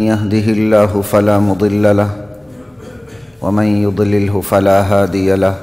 يهده الله فلا مضل له ومن يضلله فلا هادي له.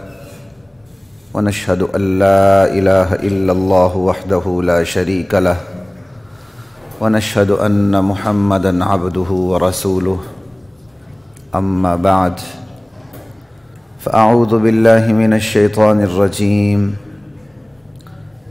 ونشهد أن لا إله إلا الله وحده لا شريك له. ونشهد أن محمدا عبده ورسوله. أما بعد فأعوذ بالله من الشيطان الرجيم.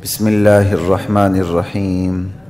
بسم الله الرحمن الرحيم.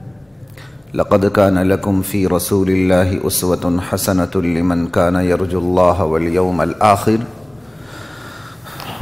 لقد كان لكم في رسول الله أسوة حسنة لمن كان يرجو الله واليوم الآخر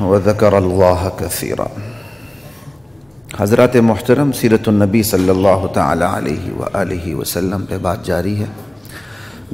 وذكر الله كثيرا. حضرات محترم، سیرت النبی صلی اللہ تعالی علیہ وآلہ وسلم پہ بات جاری ہے۔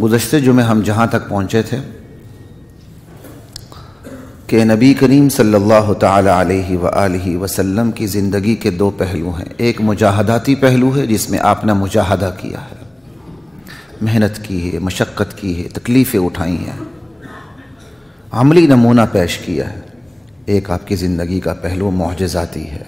گزشتے جمعے ہم جہاں تک پہنچے تھے کہ نبی کریم صلی اللہ تعالی علیہ وآلہ وسلم کی زندگی کے دو پہلو ہیں۔ ایک مجاہداتی پہلو ہے جس میں آپ نے مجاہدہ کیا ہے۔ محنت کی ہے، مشقت کی ہے، تکلیفیں اٹھائی ہیں۔ عملی نمونہ پیش کیا ہے۔ ایک آپ کی زندگی کا پہلو معجزاتی ہے۔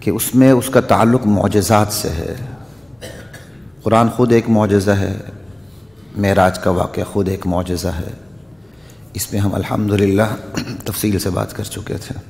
کہ اس میں اس کا تعلق معجزات سے ہے۔ قرآن خود ایک معجزہ ہے، معراج کا واقعہ خود ایک معجزہ ہے۔ اس میں ہم الحمدللہ تفصیل سے بات کر چکے تھے۔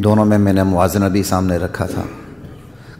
دونوں میں میں نے موازنہ بھی سامنے رکھا تھا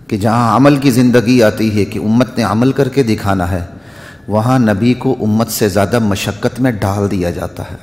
کہ جہاں عمل کی زندگی آتی ہے کہ امت نے عمل کر کے دکھانا ہے، وہاں نبی کو امت سے زیادہ مشقت میں ڈال دیا جاتا ہے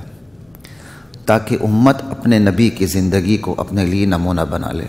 تاکہ امت اپنے نبی کی زندگی کو اپنے لیے نمونہ بنا لے۔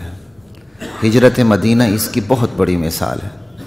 ہجرت مدینہ اس کی بہت بڑی مثال ہے۔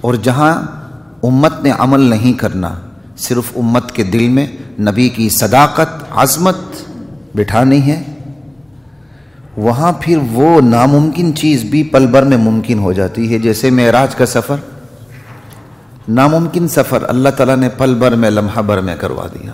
اور جہاں امت نے عمل نہیں کرنا صرف امت کے دل میں نبی کی صداقت، عظمت بٹھانی ہے۔ وہاں پھر وہ ناممکن چیز بھی پل بھر میں ممکن ہو جاتی ہے، جیسے معراج کا سفر۔ ناممکن سفر اللہ تعالیٰ نے پل بھر میں، لمحہ بھر میں کروا دیا۔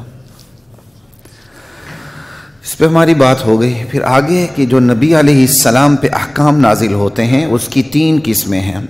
اس پہ ہماری بات ہو گئی۔ پھر آگے کہ جو نبی علیہ السلام پہ احکام نازل ہوتے ہیں، اس کی تین قسمیں ہیں۔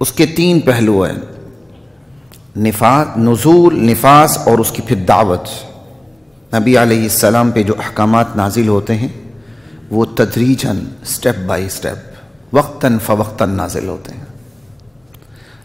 اس کے تین پہلو ہیں۔ نفاس نزول، نفاس اور اس کی پھر دعوت۔ نبی علیہ السلام پہ جو احکامات نازل ہوتے ہیں، وہ تدریجاً سٹیپ بائی سٹیپ وقتاً فوقتاً نازل ہوتے ہیں۔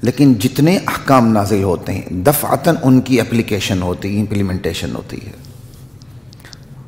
لیکن جتنے احکام نازل ہوتے ہیں، دفعتاً ان کی اپلیکیشن ہوتی ہے امپلیمنٹیشن ہوتی ہے۔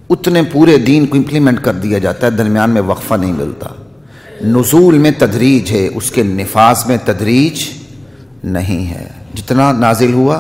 اتنے پورے دین کو امپلیمنٹ کر دیا جاتا ہے، درمیان میں وقفہ نہیں ملتا۔ نزول میں تدریج ہے، اس کے نفاذ میں تدریج نہیں ہے۔ جتنا نازل ہوا،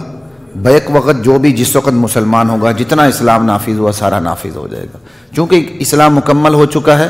بیک وقت جو بھی جس وقت مسلمان ہوگا، جتنا اسلام نافذ ہوا، سارا نافذ ہو جائے گا۔ چونکہ اسلام مکمل ہو چکا ہے،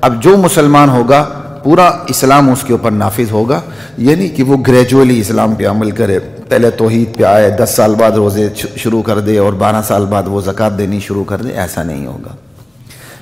اب جو مسلمان ہوگا، پورا اسلام اس کے اوپر نافذ ہوگا۔ یہ نہیں کہ وہ گریجولی اسلام پہ عمل کرے۔ پہلے توحید پہ آئے، دس سال بعد روزے شروع کر دے اور بارہ سال بعد وہ زکوٰۃ دینی شروع کر دے، ایسا نہیں ہوگا۔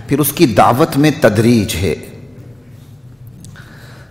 پھر اس کی دعوت میں تدریج ہے۔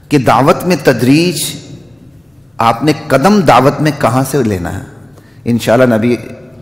کہ دعوت میں تدریج آپ نے قدم دعوت میں کہاں سے لینا ہے؟ انشاءاللہ نبی،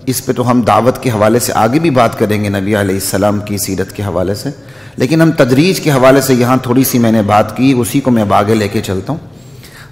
اس پہ تو ہم دعوت کے حوالے سے آگے بھی بات کریں گے نبی علیہ السلام کی سیرت کے حوالے سے۔ لیکن ہم تدریج کے حوالے سے یہاں تھوڑی سی میں نے بات کی، اسی کو میں آگے لے کے چلتا ہوں۔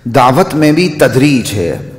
دعوت میں بھی تدریج ہے۔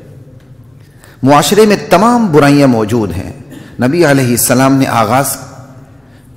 معاشرے میں تمام برائیاں موجود ہیں۔ نبی علیہ السلام نے آغاز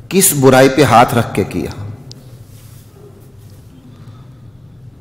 کس برائی پہ ہاتھ رکھ کے کیا؟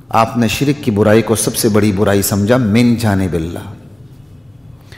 آپ نے شرک کی برائی کو سب سے بڑی برائی سمجھا، من جانب اللہ۔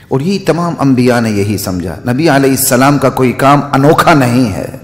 اور یہی تمام انبیاء نے یہی سمجھا۔ نبی علیہ السلام کا کوئی کام انوکھا نہیں ہے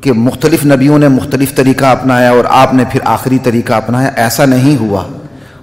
کہ مختلف نبیوں نے مختلف طریقہ اپنایا اور آپ نے پھر آخری طریقہ اپنایا، ایسا نہیں ہوا۔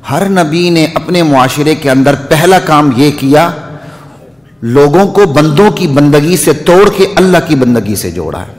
ہر نبی نے اپنے معاشرے کے اندر پہلا کام یہ کیا، لوگوں کو بندوں کی بندگی سے توڑ کے اللہ کی بندگی سے جوڑا۔ ہے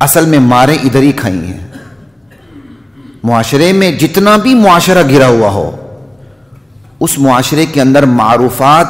اصل میں مارے ادھر ہی کھائی ہیں۔ معاشرے میں جتنا بھی معاشرہ گرا ہوا ہو، اس معاشرے کے اندر معروفات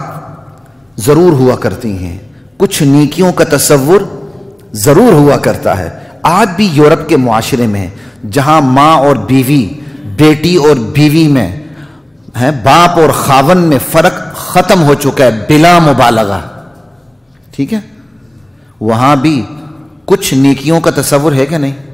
ضرور ہوا کرتی ہیں۔ کچھ نیکیوں کا تصور ضرور ہوا کرتا ہے۔ آج بھی یورپ کے معاشرے میں، جہاں ماں اور بیوی، بیٹی اور بیوی میں ہے باپ اور خاون میں فرق ختم ہو چکا ہے بلا مبالغہ۔ ٹھیک ہے؟ وہاں بھی کچھ نیکیوں کا تصور ہے کہ نہیں؟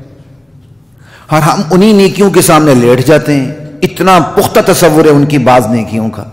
اور ہم انہی نیکیوں کے سامنے لیٹ جاتے ہیں۔ اتنا پختہ تصور ہے ان کی بعض نیکیوں کا۔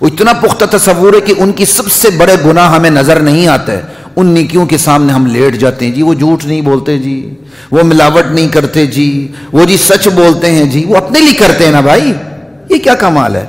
وہ اتنا پختہ تصور ہے کہ ان کی سب سے بڑے گناہ ہمیں نظر نہیں آتا ہے ان نیکیوں کے سامنے ہم لیٹ جاتے ہیں۔ جی وہ جھوٹ نہیں بولتے جی۔ وہ ملاوٹ نہیں کرتے جی۔ وہ جی سچ بولتے ہیں جی۔ وہ اپنے لیے کرتے ہیں نا بھائی۔ یہ کیا کمال ہے؟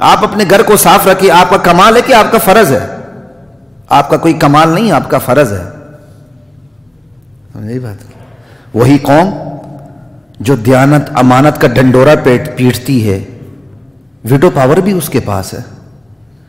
آپ اپنے گھر کو صاف رکھیں۔ آپ کا کمال ہے کہ آپ کا فرض ہے۔ آپ کا کوئی کمال نہیں، آپ کا فرض ہے۔ بات وہی قوم جو دیانت، امانت کا ڈنڈورا پیٹتی ہے۔ ویٹو پاور بھی اس کے پاس ہے۔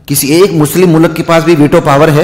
کسی ایک مسلم ملک کے پاس بھی ویٹو پاور ہے۔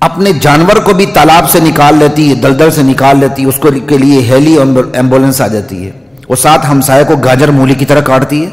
اپنے جانور کو بھی تالاب سے نکال لیتی ہے، دلدل سے نکال لیتی ہے، اس کو کے لیے ہیلی ایمبولینس آ جاتی ہے۔ وہ ساتھ ہمسائے کو گاجر مولی کی طرح کاٹتی ہے۔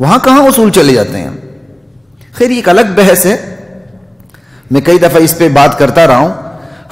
وہاں کہاں اصول چلے جاتے ہیں خیر ایک الگ بحث ہے۔ میں کئی دفعہ اس پہ بات کرتا رہا ہوں۔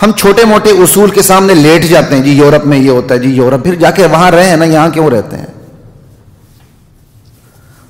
ہم چھوٹے موٹے اصول کے سامنے لیٹ جاتے ہیں۔ جی یورپ میں یہ ہوتا ہے جی یورپ۔ پھر جا کے وہاں رہے ہیں نا، یہاں کیوں رہتے ہیں؟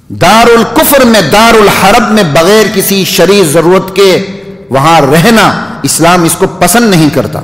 دار الکفر میں دار الحرب میں بغیر کسی شریع ضرورت کے وہاں رہنا اسلام اس کو پسند نہیں کرتا۔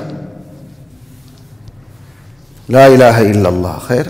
لا الہ الا اللہ، خیر۔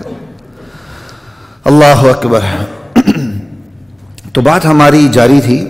اللہ اکبر۔ تو بات ہماری جاری تھی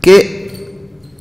کہ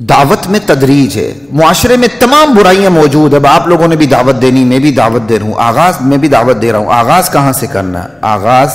دعوت میں تدریج ہے۔ معاشرے میں تمام برائیاں موجود اب آپ لوگوں نے بھی دعوت دینی، میں بھی دعوت دے رہا ہوں۔ آغاز، میں بھی دعوت دے رہا ہوں۔ آغاز کہاں سے کرنا ہے؟ آغاز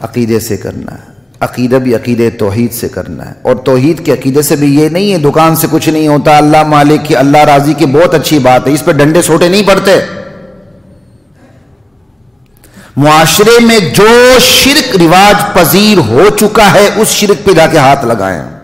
عقیدے سے کرنا ہے۔ عقیدہ بھی عقیدے توحید سے کرنا ہے۔ اور توحید کے عقیدے سے بھی یہ نہیں ہے، دکان سے کچھ نہیں ہوتا۔ اللہ مالک کی، اللہ راضی کی بہت اچھی بات ہے۔ اس پہ ڈنڈے سوٹے نہیں پڑتے۔ معاشرے میں جو شرک، رواج پذیر ہو چکا ہے، اس شرک پہ جا کے ہاتھ لگائیں۔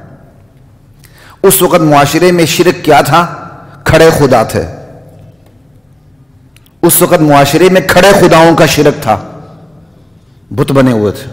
اس وقت معاشرے میں شرک کیا تھا؟ کھڑے خدا تھے۔ اس وقت معاشرے میں کھڑے خداؤں کا شرک تھا۔ بت بنے ہوئے تھے۔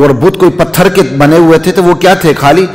اور بت کوئی پتھر کے بنے ہوئے تھے تو وہ کیا تھے؟ خالی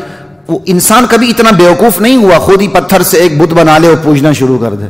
وہ انسان کبھی اتنا بیوقوف نہیں ہوا، خود ہی پتھر سے ایک بت بنا لے اور پوجنا شروع کر دے۔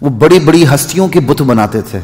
وہ بڑی بڑی ہستیوں کے بت بناتے تھے۔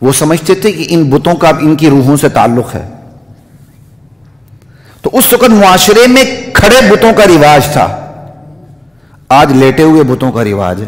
وہ سمجھتے تھے کہ ان بتوں کا ان کی روحوں سے تعلق ہے۔ تو اس وقت معاشرے میں کھڑے بتوں کا رواج تھا۔ آج لیٹے ہوئے بتوں کا رواج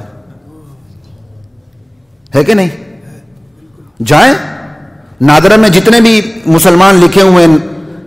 ہے کہ نہیں؟ جائیں۔ نادرہ میں جتنے بھی مسلمان لکھے ہوئے ہیں،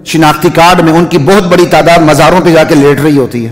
شناختی کارڈ میں ان کی بہت بڑی تعداد مزاروں پہ جا کے لیٹ رہی ہوتی ہے۔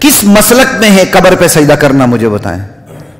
کس مسلک میں ہے قبر پہ سجدہ کرنا مجھے بتائیں؟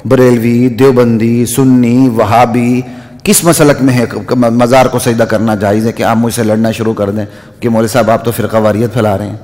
بریلوی، دیوبندی، سنی، وہابی کس مسلک میں ہے؟ مزار کو سجدہ کرنا جائز ہے کہ آپ مجھ سے لڑنا شروع کر دیں کہ مولے صاحب آپ تو فرقہ واریت پھیلا رہے ہیں؟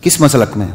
کس مسلک میں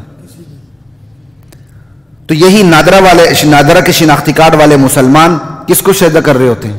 تو یہی نادرہ والے نادرہ کے شناختی کارڈ والے مسلمان کس کو سجدہ کر رہے ہوتے ہیں؟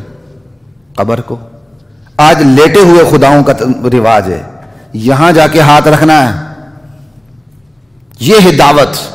قبر کو۔ آج لیٹے ہوئے خداؤں کا رواج ہے۔ یہاں جا کے ہاتھ رکھنا ہے۔ یہ ہے دعوت۔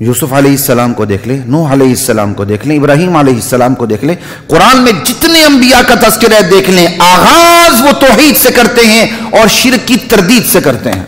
یوسف علیہ السلام کو دیکھ لیں نوح علیہ السلام کو دیکھ لیں ابراہیم علیہ السلام کو دیکھ لیں قرآن میں جتنے انبیاء کا تذکرہ دیکھ لیں، آغاز وہ توحید سے کرتے ہیں اور شرک کی تردید سے کرتے ہیں۔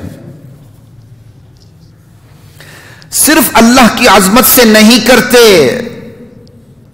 صرف اللہ کی عظمت سے نہیں کرتے،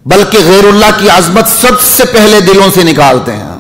بلکہ غیر اللہ کی عظمت سب سے پہلے دلوں سے نکالتے ہیں۔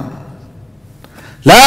لا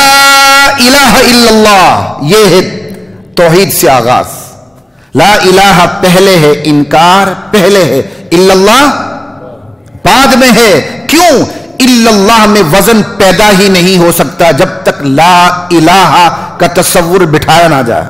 الہ الا اللہ، یہ ہے توحید سے آغاز۔ لا الہ پہلے ہے، انکار پہلے ہے۔ اللہ بعد میں ہے۔ کیوں؟ اللہ میں وزن پیدا ہی نہیں ہو سکتا جب تک لا الہ کا تصور بٹھایا نہ جائے۔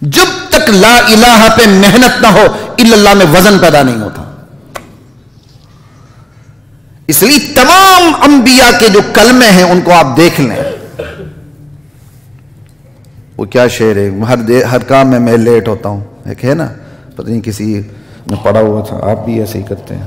جب تک لا الہ پہ محنت نہ ہو الا اللہ میں وزن پیدا نہیں ہوتا۔ اس لیے تمام انبیاء کے جو کلمے ہیں، ان کو آپ دیکھ لیں۔ وہ کیا شعر ہے؟ ہر ہر کام میں میں لیٹ ہوتا ہوں۔ ایک ہے نا؟ پتہ نہیں کسی میں پڑا ہوا تھا۔ آپ بھی ایسے ہی کرتے ہیں۔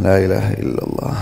لا الہ الا اللہ۔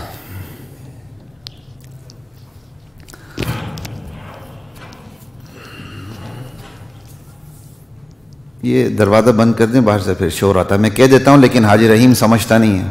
یہ دروازہ بند کر دیں، باہر سے پھر شور آتا ہے۔ میں کہہ دیتا ہوں، لیکن حاجی رحیم سمجھتا نہیں ہے۔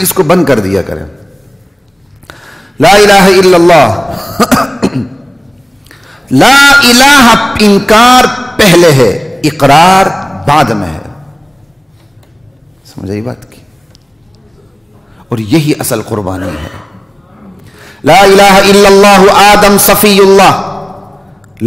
اس کو بند کر دیا کریں۔ لا الہ الا اللہ. لا الہ انکار پہلے ہے، اقرار بعد میں ہے. سمجھ بات کی؟ اور یہی اصل قربانی ہے. لا الہ الا اللہ آدم صفی اللہ.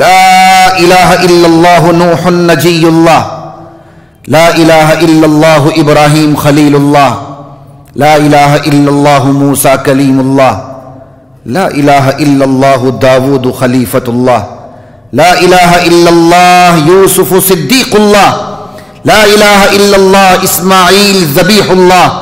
لا الہ الا اللہ نوح نجی اللہ. لا الہ الا اللہ ابراہیم خلیل اللہ. لا الہ الا اللہ موسیٰ کلیم اللہ. لا الہ الا اللہ داود خلیفت اللہ لا الہ الا اللہ یوسف صدیق اللہ لا الہ الا اللہ اسماعیل ذبیح اللہ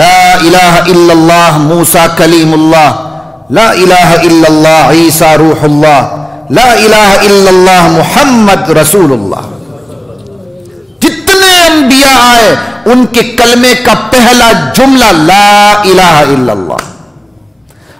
لا الہ الا اللہ موسیٰ کلیم اللہ لا الہ الا اللہ عیسیٰ روح اللہ لا الہ الا اللہ محمد رسول اللہ جتنے انبیاء آئے، ان کے کلمے کا پہلا جملہ لا الہ الا اللہ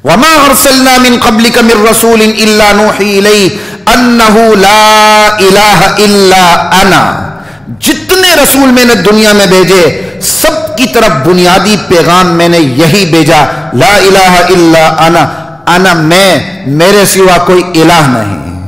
وما ارسلنا من قبلك من رسول الا نوحي اليه انه لا الہ الا انا جتنے رسول میں نے دنیا میں بھیجے، سب کی طرف بنیادی پیغام میں نے یہی بھیجا، لا الہ الا انا انا میں، میرے سوا کوئی الہ نہیں۔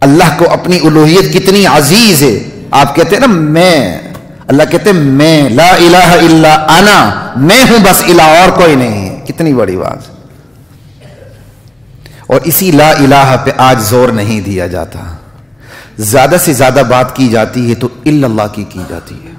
اللہ کو اپنی الوحیت کتنی عزیز ہے۔ آپ کہتے ہیں نا میں۔ اللہ کہتے ہیں، میں لا الہ الا انا، میں ہوں بس الہ اور کوئی نہیں ہے. کتنی بڑی بات۔ اور اسی لا الہ پہ آج زور نہیں دیا جاتا۔ زیادہ سے زیادہ بات کی جاتی ہے تو اللہ کی کی جاتی ہے۔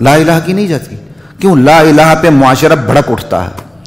لا الہ کی نہیں جاتی۔ کیوں؟ لا الہ پہ معاشرہ بھڑک اٹھتا ہے۔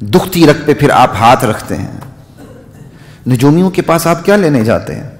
دکھتی رکھ پہ پھر آپ ہاتھ رکھتے ہیں۔ نجومیوں کے پاس آپ کیا لینے جاتے ہیں؟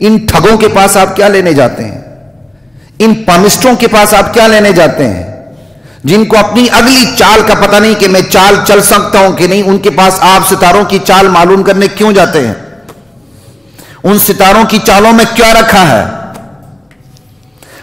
ان ٹھگوں کے پاس آپ کیا لینے جاتے ہیں؟ ان پامسٹوں کے پاس آپ کیا لینے جاتے ہیں؟ جن کو اپنی اگلی چال کا پتہ نہیں کہ میں چال چل سکتا ہوں کہ نہیں، ان کے پاس آپ ستاروں کی چال معلوم کرنے کیوں جاتے ہیں؟ ان ستاروں کی چالوں میں کیا رکھا ہے؟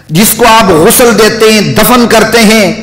جس کو آپ غسل دیتے ہیں، دفن کرتے ہیں،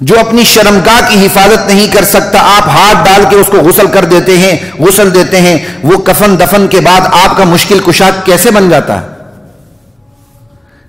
جو اپنی شرمگاہ کی حفاظت نہیں کر سکتا، آپ ہاتھ ڈال کے اس کو غسل کر دیتے ہیں، غسل دیتے ہیں، وہ کفن دفن کے بعد آپ کا مشکل کشاد کیسے بن جاتا ہے؟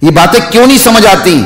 یہ باتیں کیوں نہیں سمجھ آتی؟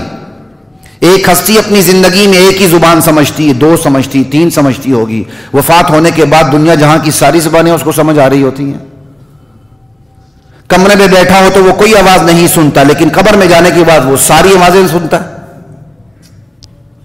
ایک ہستی اپنی زندگی میں ایک ہی زبان سمجھتی ہے، دو سمجھتی تین سمجھتی ہوگی۔ وفات ہونے کے بعد دنیا جہاں کی ساری زبانیں اس کو سمجھ آ رہی ہوتی ہیں۔ کمرے میں بیٹھا ہو تو وہ کوئی آواز نہیں سنتا، لیکن قبر میں جانے کے بعد وہ ساری آوازیں سنتا۔ ہے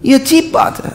یہ عجیب بات ہے۔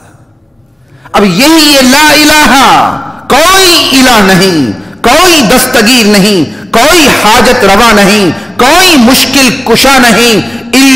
اب یہی یہ لا الہ، کوئی الہ نہیں، کوئی دستگیر نہیں، کوئی حاجت روا نہیں کوئی مشکل کشا نہیں،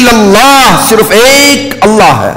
اللہ صرف ایک اللہ ہے۔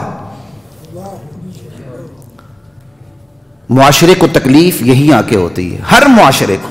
معاشرے کو تکلیف یہی آ کے ہوتی ہے ہر معاشرے کو۔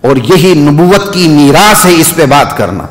اور یہی نبوت کی میراث ہے اس پہ بات کرنا۔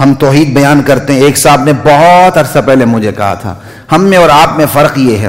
ہم توحید بیان کرتے ہیں، ایک صاحب نے بہت عرصہ پہلے مجھے کہا تھا، ہم میں اور آپ میں فرق یہ ہے،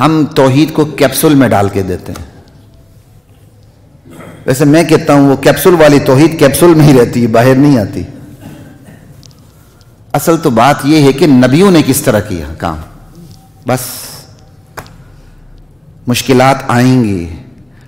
ہم توحید کو کیپسول میں ڈال کے دیتے ہیں۔ ویسے میں کہتا ہوں وہ کیپسول والی توحید کیپسول میں ہی رہتی ہے، باہر نہیں آتی۔ اصل تو بات یہ ہے کہ نبیوں نے کس طرح کیا کام؟ بس مشکلات آئیں گی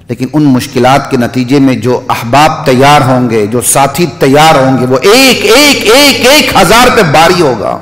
لیکن ان مشکلات کے نتیجے میں جو احباب تیار ہوں گے، جو ساتھی تیار ہوں گے، وہ ایک ایک ایک ایک ہزار پہ باری ہوگا۔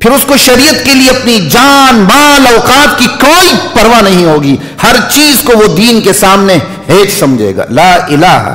پھر اس کو شریعت کے لیے اپنی جان، مال، اوقات کی کوئی پرواہ نہیں ہوگی۔ ہر چیز کو وہ دین کے سامنے ہیچ سمجھے گا۔ لا الہ۔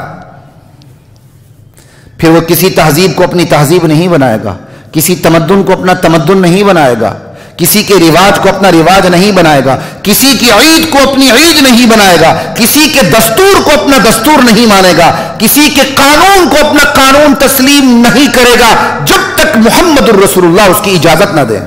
پھر وہ کسی تہذیب کو اپنی تہذیب نہیں بنائے گا۔ کسی تمدن کو اپنا تمدن نہیں بنائے گا۔ کسی کے رواج کو اپنا رواج نہیں بنائے گا۔ کسی کی عید کو اپنی عید نہیں بنائے گا۔ کسی کے دستور کو اپنا دستور نہیں مانے گا۔ کسی کے قانون کو اپنا قانون تسلیم نہیں کرے گا۔ جب تک محمد الرسول اللہ اس کی اجازت نہ دے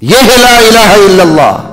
یہ ہے لا الہ الا اللہ۔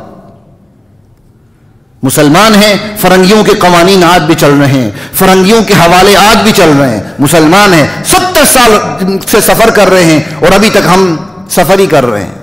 مسلمان ہیں، فرنگیوں کے قوانین آج بھی چل رہے ہیں، فرنگیوں کے حوالے آج بھی چل رہے ہیں۔ مسلمان ہیں، ستر سال سے سفر کر رہے ہیں اور ابھی تک ہم سفر ہی کر رہے ہیں۔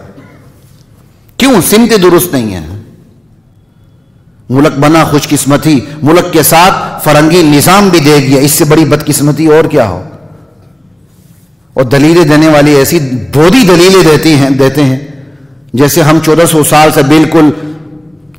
کیوں؟ سمت درست نہیں ہے ملک بنا خوش قسمتی ملک کے ساتھ فرنگی نظام بھی دے گیا۔ اس سے بڑی بدقسمتی اور کیا ہو؟ اور دلیلیں دینے والی ایسی بودی دلیلیں دیتی ہیں دیتے ہیں۔ جیسے ہم چودہ سو سال سے بالکل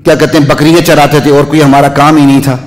کیا کہتے ہیں بکریے چراتے تھے اور کوئی ہمارا کام ہی نہیں تھا۔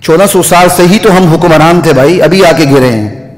چودہ سو سال سے ہی تو ہم حکمران تھے بھائی، ابھی آ کے گرے ہیں۔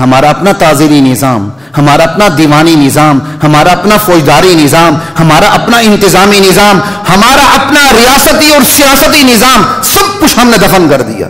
ہمارا اپنا تعزیری نظام، ہمارا اپنا دیوانی نظام، ہمارا اپنا فوجداری نظام، ہمارا اپنا انتظامی نظام، ہمارا اپنا ریاستی اور سیاستی نظام، سب کچھ ہم نے دفن کر دیا۔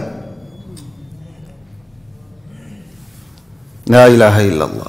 لا الہ الا اللہ۔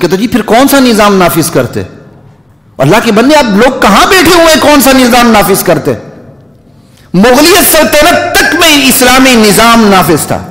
کہتے جی پھر کون سا نظام نافذ کرتے؟ اللہ کے بندے آپ لوگ کہاں بیٹھے ہوئے کون سا نظام نافذ کرتے؟ مغلیت سلطنت تک میں اسلامی نظام نافذ تھا۔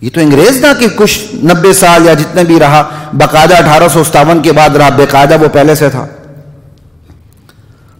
یہ تو انگریز نہ کہ کچھ نبے سال یا جتنے بھی رہا، باقاعدہ اٹھارہ سو ستاون کے بعد رہا بے قاعدہ وہ پہلے سے تھا۔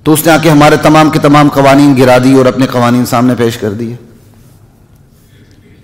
تو اس نے آ کے ہمارے تمام کے تمام قوانین گرا دی اور اپنے قوانین سامنے پیش کر دیے۔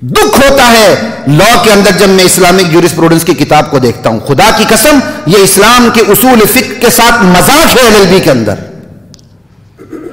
دکھ ہوتا ہے۔ لا کے اندر جب میں اسلامک جورس پروڈنس کی کتاب کو دیکھتا ہوں، خدا کی قسم، یہ اسلام کے اصول فکر کے ساتھ مزاق ہے ایل بی کے اندر۔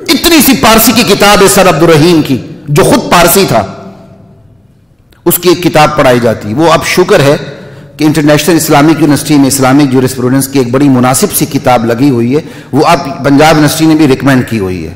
اتنی سی پارسی کی کتاب ہے سر عبد الرحیم کی، جو خود پارسی تھا۔ اس کی ایک کتاب پڑھائی جاتی۔ وہ اب شکر ہے کہ انٹرنیشنل اسلامک یونیورسٹی میں اسلامک جورسپروڈنس کی ایک بڑی مناسب سی کتاب لگی ہوئی ہے۔ وہ اب پنجاب یونیورسٹی نے بھی ریکمینڈ کی ہوئی ہے۔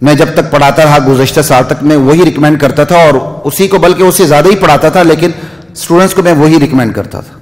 میں جب تک پڑھاتا رہا، گزشتہ سال تک میں وہی ریکمینڈ کرتا تھا اور اسی کو بلکہ اس سے زیادہ ہی پڑھاتا تھا، لیکن اسٹوڈنٹس کو میں وہی ریکمینڈ کرتا تھا۔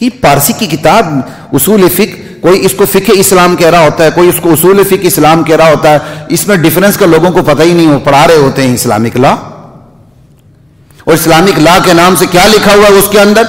یہ پارسی کی کتاب، اصول فک کوئی اس کو فک اسلام کہہ رہا ہوتا ہے، کوئی اس کو اصول فک اسلام کہہ رہا ہوتا ہے، اس میں ڈفرنس کا لوگوں کو پتہ ہی نہیں وہ پڑھا رہے ہوتے ہیں اسلامک لا اور اسلامک لا کے نام سے کیا لکھا ہوا ہے اس کے اندر؟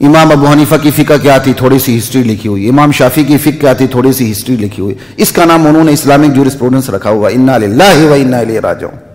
امام ابو حنیفہ کی فقہ کیا تھی تھوڑی سی ہسٹری لکھی ہوئی، امام شافی کی فقہ کیا تھی تھوڑی سی ہسٹری لکھی ہوئی۔ اس کا نام انہوں نے اسلامک جورس پروڈنس رکھا ہوا انا للہ و انا الیہ راجعون۔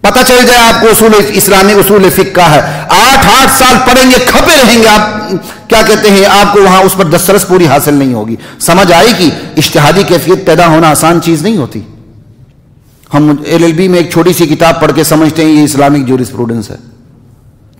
پتہ چل جائے آپ کو اصول اسلامی اصول فقہ ہے۔ آٹھ آٹھ سال پڑھیں گے، کھپے رہیں گے۔ آپ کیا کہتے ہیں، آپ کو وہاں اس پر دسترس پوری حاصل نہیں ہوگی۔ سمجھ آئے کہ اشتہادی کیفیت پیدا ہونا آسان چیز نہیں ہوتی۔ ہم ایل ایل بی میں ایک چھوٹی سی کتاب پڑھ کے سمجھتے ہیں، یہ اسلامک جورس پروڈنس ہے۔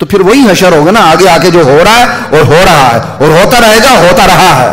تو پھر وہی حشر ہوگا نا، آگے آ کے جو ہو رہا ہے اور ہو رہا ہے، اور ہوتا رہے گا، ہوتا رہا ہے۔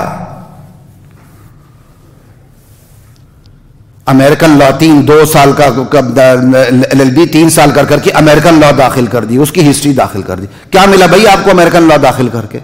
امریکن لا تین، دو سال کا ایل ایل بی تین سال کر کر کے امریکن لا داخل کر دی، اس کی ہسٹری داخل کر دی۔ کیا ملا بھائی آپ کو امریکن لا داخل کر کے؟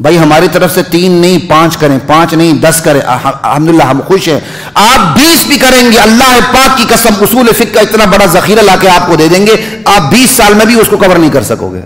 بھائی ہماری طرف سے تین نہیں، پانچ کریں، پانچ نہیں، دس کریں۔ الحمدللہ، ہم خوش ہیں۔ آپ بیس بھی کریں گے۔ اللہ پاک کی قسم اصول فکر کا اتنا بڑا ذخیرہ لا کے آپ کو دے دیں گے۔ آپ بیس سال میں بھی اس کو کور نہیں کر سکو گے۔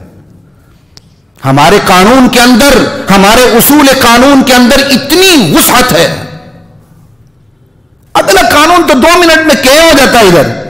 ہمارے قانون کے اندر، ہمارے اصول قانون کے اندر اتنی وسعت ہے۔ اگلا قانون تو دو منٹ میں کیا ہو جاتا ہے ادھر؟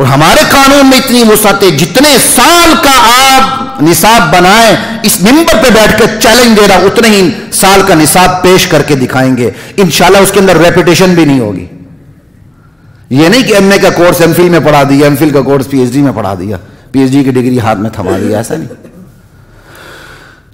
اور ہمارے قانون میں اتنی وسعت ہے جتنے سال کا آپ نصاب بنائیں، اس ممبر پہ بیٹھ کے چیلنج دے رہا، اتنے ہی سال کا نصاب پیش کر کے دکھائیں گے۔ انشاءاللہ اس کے اندر ریپوٹیشن بھی نہیں ہوگی۔ یہ نہیں کہ ایم اے کا کورس ایم فل میں پڑھا دیا ایم فل کا کورس پی ایچ ڈی میں پڑھا دیا پی ایچ ڈی کی ڈگری ہاتھ میں تھما دیا، ایسا نہیں۔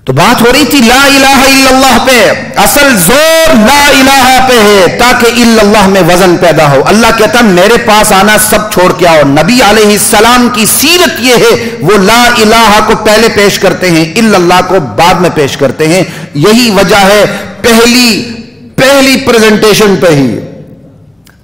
تو بات ہو رہی تھی لا الہ الا اللہ پہ، اصل زور لا الہ پہ ہے، تاکہ الا اللہ میں وزن پیدا ہو۔ اللہ کہتا میرے پاس آنا سب چھوڑ کے آؤ۔ نبی علیہ السلام کی سیرت یہ ہے، وہ لا الہ کو پہلے پیش کرتے ہیں، الا اللہ کو بعد میں پیش کرتے ہیں۔ یہی وجہ ہے، پہلی پہلی پریزنٹیشن پہ ہی۔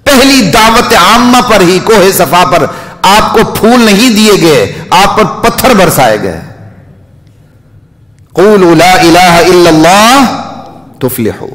پہلی دعوت عامہ پر ہی، کوہ صفا پر آپ کو پھول نہیں دیے گئے، آپ پر پتھر برسائے گئے۔ قولوا لا الہ الا اللہ تفلحو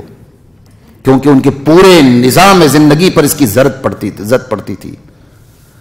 کیونکہ ان کے پورے نظام زندگی پر اس کی ضرورت پڑتی تھی، زد پڑتی تھی۔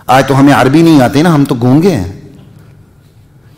آج تو ہمیں عربی نہیں آتے نا، ہم تو گونگے ہیں۔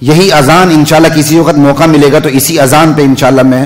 یہی اذان انشاءاللہ کسی وقت موقع ملے گا تو اسی اذان پہ انشاءاللہ میں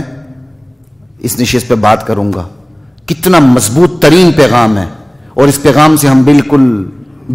اس نشست پہ بات کروں گا۔ کتنا مضبوط ترین پیغام ہے، اور اس پیغام سے ہم بالکل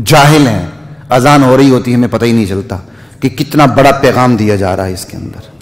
جاہل ہیں۔ اذان ہو رہی ہوتی ہے، ہمیں پتہ ہی نہیں چلتا کہ کتنا بڑا پیغام دیا جا رہا ہے اس کے اندر۔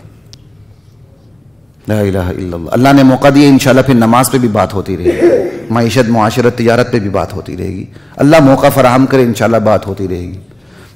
لا الہ الا اللہ۔ اللہ نے موقع دیا، انشاءاللہ پھر نماز پہ بھی بات ہوتی رہے گی۔ معیشت، معاشرت، تجارت پہ بھی بات ہوتی رہے گی۔ اللہ موقع فراہم کرے، انشاءاللہ بات ہوتی رہے گی۔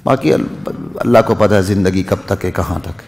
باقی اللہ کو پتہ ہے زندگی کب تک ہے، کہاں تک۔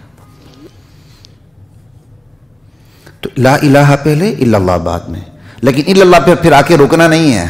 تو لا الہ پہلے، الا اللہ بعد میں۔ لیکن الا اللہ پہ پھر آ کے رکنا نہیں ہے۔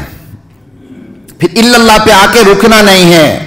پھر الا اللہ پہ آ کے رکنا نہیں ہے۔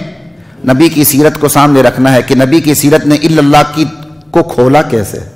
نبی کی سیرت کو سامنے رکھنا ہے کہ نبی کی سیرت نے الا اللہ کی کو کھولا کیسے؟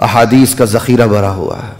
احادیث کا ذخیرہ بھرا ہوا ہے۔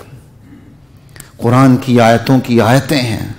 قرآن کی آیتوں کی آیتیں ہیں،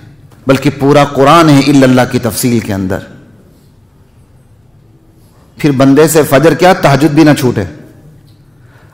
بلکہ پورا قرآن ہے الا اللہ کی تفصیل کے اندر۔ پھر بندے سے فجر کیا تحجد بھی نہ چھوٹے۔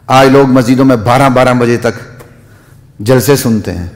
آج لوگ مسجدوں میں بارہ بارہ بجے تک جلسے سنتے ہیں۔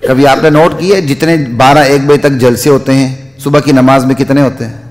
کبھی آپ نے نوٹ کیا جتنے بارہ ایک بجے تک جلسے ہوتے ہیں، صبح کی نماز میں کتنے ہوتے ہیں؟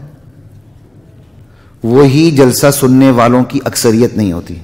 وہی جلسہ سننے والوں کی اکثریت نہیں ہوتی۔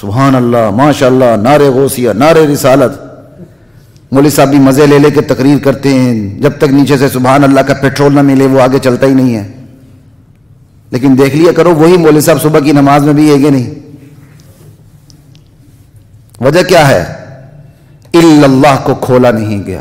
سبحان اللہ ماشاء اللہ نعرے غوثیہ نعرے رسالت۔ مولوی صاحب بھی مزے لے لے کے تقریر کرتے ہیں۔ جب تک نیچے سے سبحان اللہ کا پیٹرول نہ ملے، وہ آگے چلتا ہی نہیں ہے۔ لیکن دیکھ لیا کرو، وہی مولوی صاحب صبح کی نماز میں بھی ہے گے نہیں؟ وجہ کیا ہے؟ اللہ کو کھولا نہیں گیا۔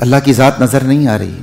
اللہ کی ذات نظر نہیں آ رہی۔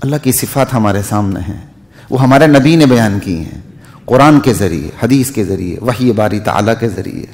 اللہ کی صفات ہمارے سامنے ہیں۔ وہ ہمارے نبی نے بیان کی ہیں۔ قرآن کے ذریعے، حدیث کے ذریعے، وحی باری تعالیٰ کے ذریعے۔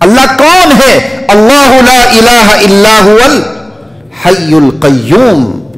اللہ کون ہے؟ اللہ لا الہ الا هو الحی القیوم۔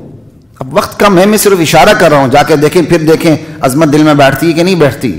اب وقت کم ہے، میں صرف اشارہ کر رہا ہوں، جا کے دیکھیں، پھر دیکھیں عظمت دل میں بیٹھتی ہے کہ نہیں بیٹھتی۔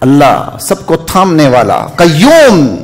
اللہ سب کو تھامنے والا، قیوم،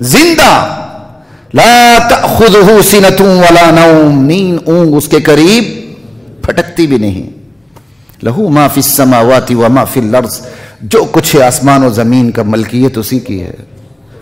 زندہ۔ لا تأخذه سنة ولا نوم۔ نین اونگ اس کے قریب پھٹکتی بھی نہیں۔ لہو ما فی السماوات و ما فی الارض۔ جو کچھ ہے آسمان و زمین کا، ملکیت اسی کی ہے۔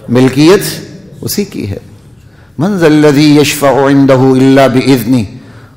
ملکیت اسی کی ہے۔ منزل الذي يشفع عنده الا باذنه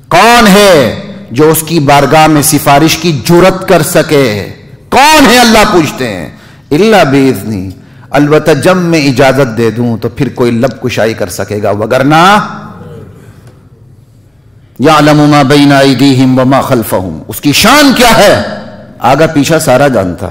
کون ہے جو اس کی بارگاہ میں سفارش کی جرت کر سکے؟ کون ہے اللہ پوچھتے ہیں؟ اللہ باذنی البتہ جب میں اجازت دے دوں تو پھر کوئی لب کشائی کر سکے گا۔ وگرنہ، یعلم ما بین ایدیہم وما خلفہم۔ اس کی شان کیا ہے؟ آگا پیچھا سارا جانتا۔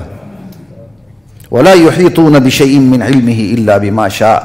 ولا یحیطون بشیء من علمہ الا بما شاء.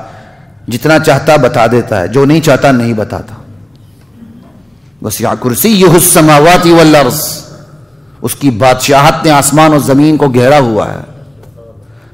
جتنا چاہتا بتا دیتا ہے، جو نہیں چاہتا نہیں بتاتا. بس یا کرسی السماوات والارض. اس کی بادشاہت نے آسمان و زمین کو گھیرا ہوا ہے.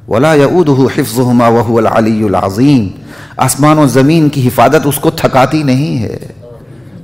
ولا يؤوده حفظهما وهو العلی العظیم. آسمان و زمین کی حفاظت اس کو تھکاتی نہیں ہے.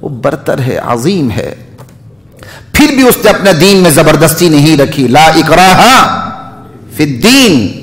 وہ برتر ہے، عظیم ہے. پھر بھی اس نے اپنے دین میں زبردستی نہیں رکھی. لا اکراہ. فی الدین۔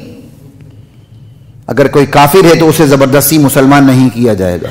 اگر کوئی کافر ہے تو اسے زبردستی مسلمان نہیں کیا جائے گا۔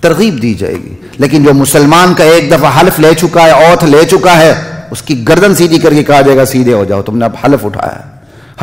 ترغیب دی جائے گی۔ لیکن جو مسلمان کا ایک دفعہ حلف لے چکا ہے اوتھ لے چکا ہے، اس کی گردن سیدھی کر کے کہا جائے گا، سیدھے ہو جاؤ، تم نے اب حلف اٹھایا۔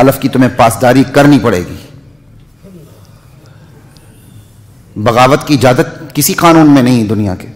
حلف کی تمہیں پاسداری کرنی پڑے گی۔ بغاوت کی اجازت کسی قانون میں نہیں دنیا کے۔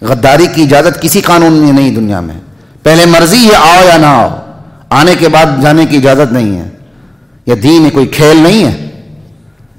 غداری کی اجازت کسی قانون میں نہیں دنیا میں۔ پہلے مرضی ہے آؤ یا نہ آؤ۔ آنے کے بعد جانے کی اجازت نہیں ہے یہ دین ہے کوئی کھیل نہیں ہے۔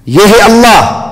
یہ ہے اللہ۔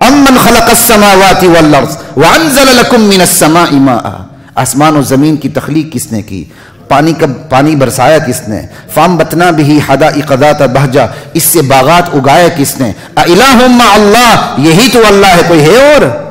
امن خلق السماوات والارض وانزل لكم من السماء ماء۔ آسمان و زمین کی تخلیق کس نے کی؟ پانی کا پانی برسایا کس نے؟ فام بتنا بھی حدا ذات بہجا۔ اس سے باغات اگایا کس نے؟ الہ اللہ۔ یہی تو اللہ ہے، کوئی ہے اور؟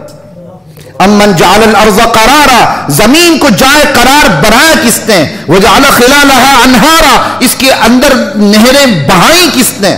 امن جعل الارض قرارا، زمین کو جائے قرار بنایا کس نے؟ وجعل خلالها انہارا، اس کے اندر نہریں بہائیں کس نے؟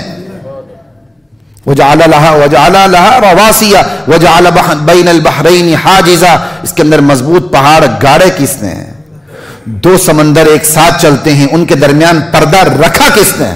وجعل لها وجعل لها رواسیا، وجعل بین البحرین حاجزا، اس کے اندر مضبوط پہاڑ گاڑے کس نے؟ دو سمندر ایک ساتھ چلتے ہیں، ان کے درمیان پردہ رکھا کس نے؟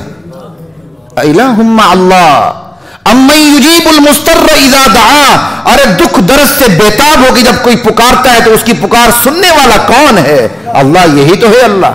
الہم اللہ امی یجیب المستر اذا دعا۔ ارے دکھ درد سے بیتاب ہوگی جب کوئی پکارتا ہے تو اس کی پکار سننے والا کون ہے؟ اللہ یہی تو ہے اللہ۔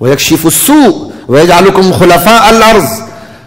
وَيَكْشِفُ السُّوء وَيَجْعَلُكُمْ خُلَفَاءَ الْأَرْضِ۔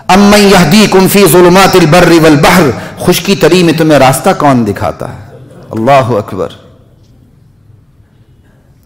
امن یہدیکم فی ظلمات البر والبحر۔ خشکی تری میں تمہیں راستہ کون دکھاتا ہے؟ اللہ اکبر۔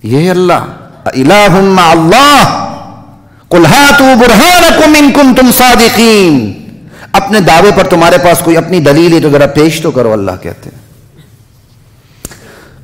یہ اللہ۔ الہ مع اللہ۔ قل ہاتوا برہانکم ان کنتم صادقین اپنے دعوے پر تمہارے پاس کوئی اپنی دلیل ہے تو ذرا پیش تو کرو، اللہ کہتے ہیں۔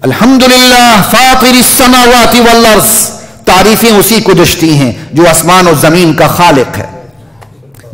الحمدللہ، فاطر السماوات والارض۔ تعریفیں اسی کو دشتی ہیں جو آسمان و زمین کا خالق ہے۔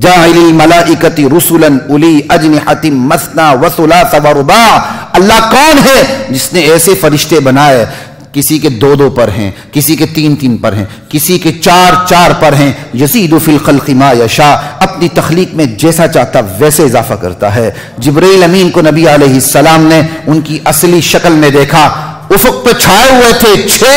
جاہل الملائکتی رسولا الی اجنحت مسنا وثلاث ورباع اللہ کون ہے جس نے ایسے فرشتے بنائے کسی کے دو دو پر ہیں، کسی کے تین تین پر ہیں، کسی کے چار چار پر ہیں۔ یزید فی الخلق ما یشا اپنی تخلیق میں جیسا چاہتا ویسے اضافہ کرتا ہے۔ جبریل امین کو نبی علیہ السلام نے ان کی اصلی شکل میں دیکھا۔ افق پہ چھائے ہوئے تھے، چھ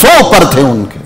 سو پر تھے ان کے۔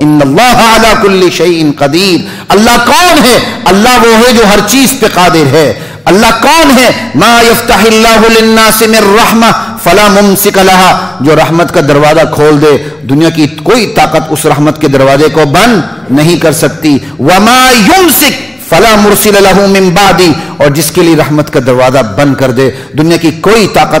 ان اللہ علی کل شیء قدیر۔ اللہ کون ہے؟ اللہ وہ ہے جو ہر چیز پہ قادر ہے۔ اللہ کون ہے؟ ما یفتح اللہ للناس من رحمہ۔ فلا ممسک لها جو رحمت کا دروازہ کھول دے، دنیا کی کوئی طاقت اس رحمت کے دروازے کو بند نہیں کر سکتی۔ وما یمسک فلا مرسل له من بعدی اور جس کے لیے رحمت کا دروازہ بند کر دے، دنیا کی کوئی طاقت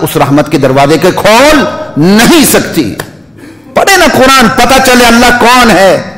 اس رحمت کے دروازے کے کھول نہیں سکتی۔ پڑھے نا قرآن، پتہ چلے اللہ کون ہے۔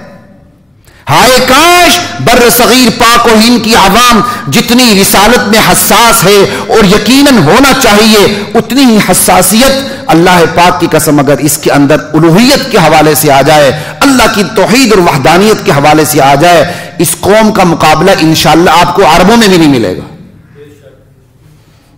ہائے کاش بر صغیر پاک و ہند کی عوام جتنی رسالت میں حساس ہے اور یقیناً ہونا چاہیے، اتنی ہی حساسیت اللہ پاک کی قسم اگر اس کے اندر الوحیت کے حوالے سے آ جائے، اللہ کی توحید اور وحدانیت کے حوالے سے آ جائے، اس قوم کا مقابلہ انشاءاللہ آپ کو عربوں میں بھی نہیں ملے گا۔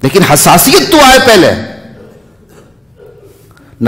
لیکن حساسیت تو آئے پہلے۔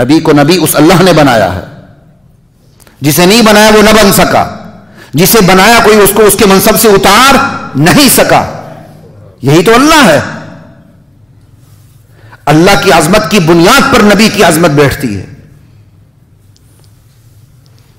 نبی کو نبی اس اللہ نے بنایا ہے۔ جسے نہیں بنایا وہ نہ بن سکا۔ جسے بنایا کوئی اس کو اس کے منصب سے اتار نہیں سکا۔ یہی تو اللہ ہے۔ اللہ کی عظمت کی بنیاد پر نبی کی عظمت بیٹھتی ہے۔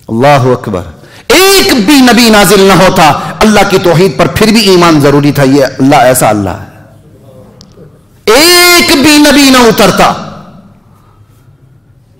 اللہ اکبر۔ ایک بھی نبی نازل نہ ہوتا۔ اللہ کی توحید پر پھر بھی ایمان ضروری تھا۔ یہ اللہ، ایسا اللہ ہے۔ ایک بھی نبی نہ اترتا۔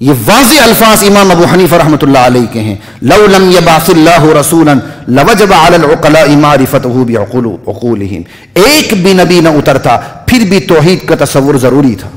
یہ واضح الفاظ امام ابو حنیف رحمۃ اللہ علیہ کے ہیں. لو لم يبعث اللہ رسولا لوجب على العقلاء معرفته بعقولهم ایک بھی نبی نہ اترتا، پھر بھی توحید کا تصور ضروری تھا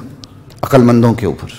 عقل مندوں کے اوپر.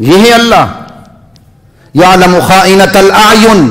یہ ہے اللہ. یعلم خائنۃ الاعین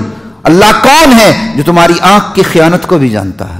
اللہ کون ہے جو تمہاری آنکھ کی خیانت کو بھی جانتا ہے؟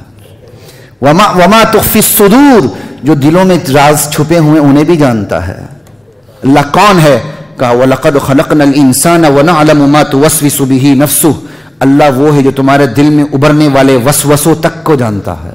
وما وما تخفی الصدور. جو دلوں میں راز چھپے ہوئے انہیں بھی جانتا ہے. اللہ کون ہے؟ کہا، وَلَقَدْ خَلَقْنَا الْإِنسَانَ وَنَعْلَمُ مَا تُوَسْوِسُ بِهِ نَفْسُهُ۔ اللہ وہ ہے جو تمہارے دل میں ابھرنے والے وسوسوں تک کو جانتا ہے۔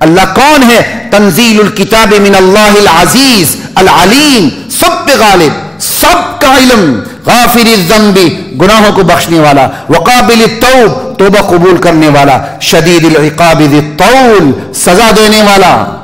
اللہ کون ہے؟ تنزیل الکتاب من اللہ العزیز العلیم۔ سب پہ غالب، سب کا علم۔ غافر الذنب، گناہوں کو بخشنے والا۔ وقابل التوب، توبہ قبول کرنے والا۔ شدید العقاب ذی الطول، سزا دینے والا۔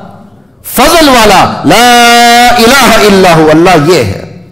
فضل والا لا الہ الا ہو، اللہ یہ ہے۔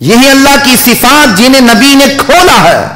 یہی اللہ کی صفات جنہیں نبی نے کھولا ہے۔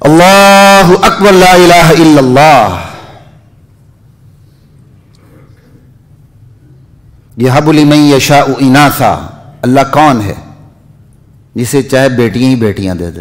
اللہ اکبر، لا الہ الا اللہ۔ یہ حب لمن یشاء اناثا اللہ کون ہے؟ جسے چاہے بیٹیاں ہی بیٹیاں دے دے۔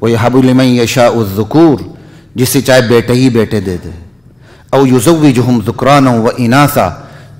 وہ یہ حب لمن یشاء الذکور۔ جسے چاہے بیٹے ہی بیٹے دے دے۔ او یزوجہم ذکرانا و اناثا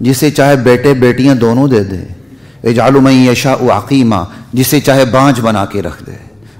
جسے چاہے بیٹے بیٹیاں دونوں دے دے۔ اجعل من یشاء عقیما جسے چاہے بانج بنا کے رکھ دے۔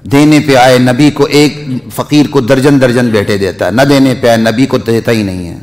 دینے پہ آئے نبی کو ایک فقیر کو درجن درجن بیٹے دیتا ہے۔ نہ دینے پہ آئے نبی کو دیتا ہی نہیں ہے۔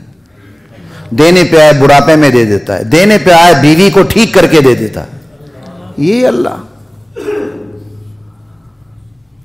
دینے پہ آئے بڑھاپے میں دے دیتا ہے۔ دینے پہ آئے بیوی کو ٹھیک کر کے دے دیتا ہے۔ یہ اللہ۔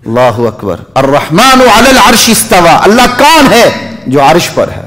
اللہ اکبر الرحمن علی العرش استوا اللہ کون ہے جو عرش پر ہے؟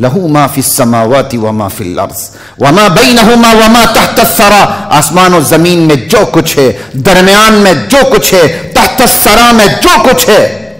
لہو ما فی السماوات وما فی الارض. وما بینہما وما تحت الثرا. آسمان و زمین میں جو کچھ ہے، درمیان میں جو کچھ ہے، تحت الثرا میں جو کچھ ہے،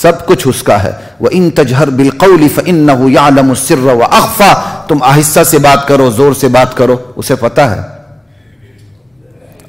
سب کچھ اس کا ہے. وَإِن تَجْهَرْ بِالْقَوْلِ فَإِنَّهُ يَعْلَمُ السِّرَّ وَأَخْفَى تم آہستہ سے بات کرو، زور سے بات کرو، اسے پتہ ہے؟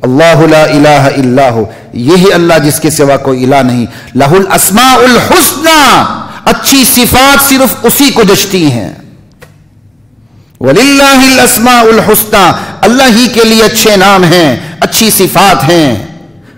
اللہ لا الہ الا ہو، یہی اللہ جس کے سوا کوئی الہ نہیں۔ لہ الاسماء الحسنہ، اچھی صفات صرف اسی کو جشتی ہیں۔ وَلِلَّهِ الْأَسْمَاءُ الْحُسْنَى، اللہ ہی کے لیے اچھے نام ہیں، اچھی صفات ہیں۔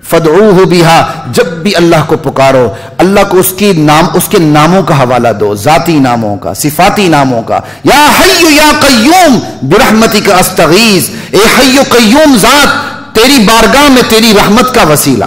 فَدْعُوهُ بِهَا، جب بھی اللہ کو پکارو، اللہ کو اس کی نام، اس کے ناموں کا حوالہ دو، ذاتی ناموں کا، صفاتی ناموں کا۔ یا حی یا قیوم برحمتی کا استغیث، اے حی قیوم ذات تیری بارگاہ میں تیری رحمت کا وسیلہ۔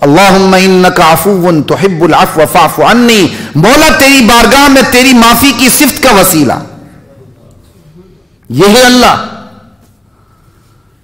اللہم انکا عفو تحب العفو فاعف عنی۔ مولا، تیری بارگاہ میں تیری معافی کی صفت کا وسیلہ۔ یہ ہے اللہ۔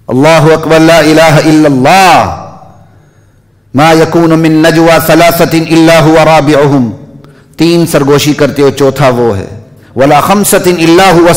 اللہ اکبر، لا الہ الا اللہ۔ ما یکون من نجوى ثلاثت الا هو تین سرگوشی کرتے ہو، چوتھا وہ ہے۔ ولا خمسط الا هو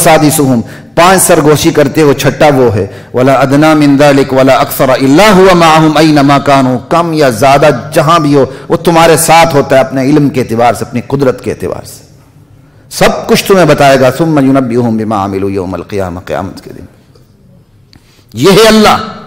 پانچ سرگوشی کرتے ہو، چھٹا وہ ہے. ولا ادنا من ذلك ولا اکثر الا هو معهم. اينما كانوا کم یا زیادہ جہاں بھی ہو، وہ تمہارے ساتھ ہوتا ہے اپنے علم کے اعتبار سے، اپنی قدرت کے اعتبار سے. سب کچھ تمہیں بتائے گا. ثم ينبئهم بما عملوا يوم القيامه قیامت کے دن. یہ ہے اللہ.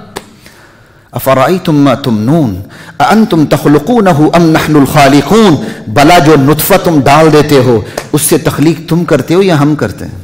افرائیتم ما تمنون؟ انتم تخلقونه ام نحن الخالقون؟ بلا جو نطفہ تم ڈال دیتے ہو، اس سے تخلیق تم کرتے ہو یا ہم کرتے ہیں؟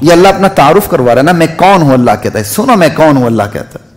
یہ اللہ اپنا تعارف کروا رہا ہے نا، میں کون ہوں اللہ کہتا ہے؟ سنو میں کون ہوں اللہ کہتا ہے۔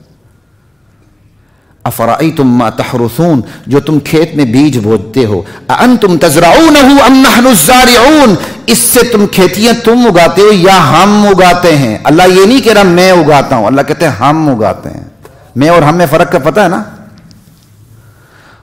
افرائیتم ما تحرثون؟ جو تم کھیت میں بیج بوجتے ہو۔ انتم تزرعونه ام نحن الزارعون؟ اس سے تم کھیتیاں تم اگاتے ہو یا ہم اگاتے ہیں؟ اللہ یہ نہیں کہہ رہا میں اگاتا ہوں، اللہ کہتے ہیں ہم اگاتے ہیں۔ میں اور ہم میں فرق کا پتہ ہے نا؟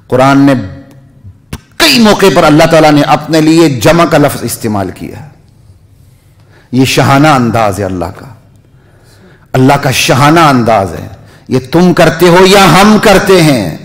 قرآن نے کئی موقع پر اللہ تعالیٰ نے اپنے لیے جمع کا لفظ استعمال کیا یہ شہانہ انداز ہے اللہ کا۔ اللہ کا شہانہ انداز ہے۔ یہ تم کرتے ہو یا ہم کرتے ہیں؟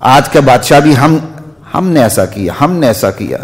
آج کا بادشاہ بھی ہم ہم نے ایسا کیا، ہم نے ایسا کیا۔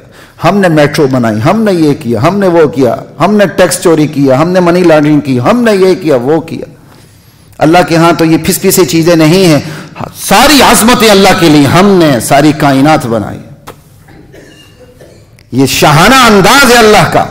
ہم نے میٹرو بنائی، ہم نے یہ کیا، ہم نے وہ کیا۔ ہم نے ٹیکس چوری کیا، ہم نے منی لانڈرنگ کی، ہم نے یہ کیا، وہ کیا۔ اللہ کے ہاں تو یہ پھس پھسے چیزیں نہیں ہیں۔ ساری عظمتیں اللہ کے لیے ہم نے ساری کائنات بنائی۔ یہ شاہانہ انداز ہے اللہ کا۔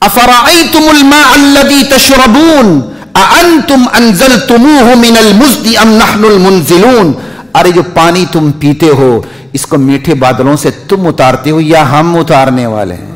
افرائیتم الماء الذي تشربون؟ اانتم انزلتموه من المزد ام نحن المنزلون؟ ارے جو پانی تم پیتے ہو، اس کو میٹھے بادلوں سے تم اتارتے ہو یا ہم اتارنے والے ہیں؟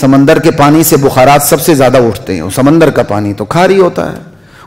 سمندر کے پانی سے بخارات سب سے زیادہ اٹھتے ہیں۔ سمندر کا پانی تو کھاری ہوتا ہے،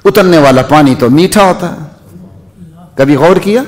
اترنے والا پانی تو میٹھا ہوتا ہے۔ کبھی غور کیا؟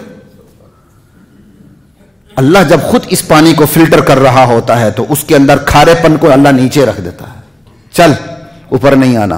اللہ جب خود اس پانی کو فلٹر کر رہا ہوتا ہے تو اس کے اندر کھارے پن کو اللہ نیچے رکھ دیتا ہے۔ چل، اوپر نہیں آنا۔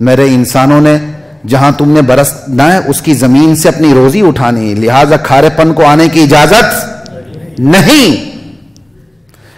میرے انسانوں نے جہاں تم نے برسنا ہے، اس کی زمین سے اپنی روزی اٹھانی، لہذا کھارے پن کو آنے کی اجازت نہیں۔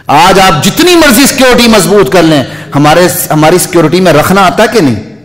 آج آپ جتنی مرضی سیکورٹی مضبوط کر لیں، ہمارے ہماری سیکورٹی میں رکھنا آتا کہ نہیں؟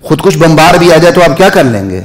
خود کچھ بمبار بھی آ جائے تو آپ کیا کر لیں گے؟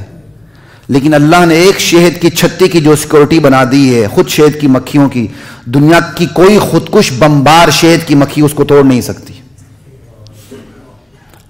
لیکن اللہ نے ایک شہد کی چھتی کی جو سیکورٹی بنا دی ہے، خود شہد کی مکھیوں کی، دنیا کی کوئی خودکش بمبار شہد کی مکھی اس کو توڑ نہیں سکتی۔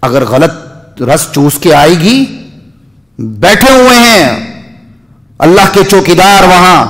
اگر غلط رس چوس کے آئے گی، بیٹھے ہوئے ہیں، اللہ کے چوکیدار وہاں،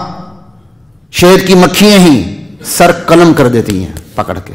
شہد کی مکھیاں ہی۔ سر قلم کر دیتی ہیں پکڑ کے۔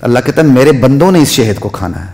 اللہ کہتا ہے، میرے بندوں نے اس شہد کو کھانا ہے۔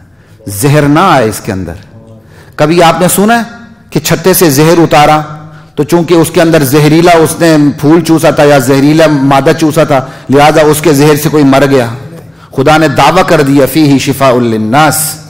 زہر نہ آئے اس کے اندر۔ کبھی آپ نے سنا ہے کہ چھتے سے زہر اتارا؟ تو چونکہ اس کے اندر زہریلا اس نے پھول چوسا تھا یا زہریلا مادہ چوسا تھا، لہذا اس کے زہر سے کوئی مر گیا۔ خدا نے دعویٰ کر دیا فی ہی شفا الناس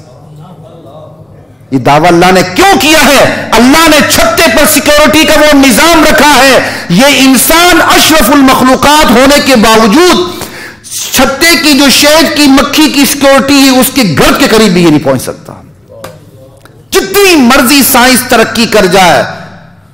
یہ دعویٰ اللہ نے کیوں کیا ہے؟ اللہ نے چھتے پر سیکورٹی کا وہ نظام رکھا ہے۔ یہ انسان اشرف المخلوقات ہونے کے باوجود چھتے کی جو شہد کی مکھی کی سیکورٹی ہے، اس کے گھر کے قریب بھی یہ نہیں پہنچ سکتا۔ جتنی مرضی سائنس ترقی کر جائے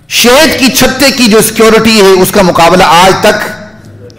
شہد کی چھتے کی جو سیکورٹی ہے، اس کا مقابلہ آج تک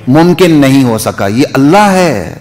ممکن نہیں ہو سکا۔ یہ اللہ ہے۔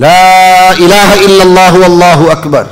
لا الہ الا اللہ اللہ اکبر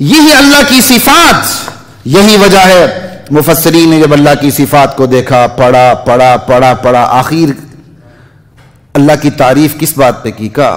یہی اللہ کی صفات، یہی وجہ ہے۔ مفسرین نے جب اللہ کی صفات کو دیکھا، پڑھا پڑھا پڑھا پڑھا، آخر اللہ کی تعریف کس بات پہ کی؟ کا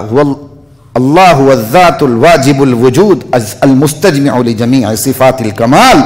اللہ الذات الواجب الوجود المستجمع لجمیع صفات الکمال۔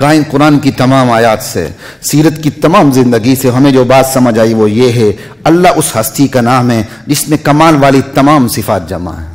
قائم قرآن کی تمام آیات سے، سیرت کی تمام زندگی سے ہمیں جو بات سمجھ آئی وہ یہ ہے، اللہ اس ہستی کا نام ہے جس میں کمال والی تمام صفات جمع ہیں۔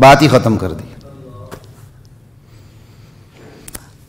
بات ہی ختم کر دی۔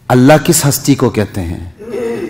اللہ کس ہستی کو کہتے ہیں؟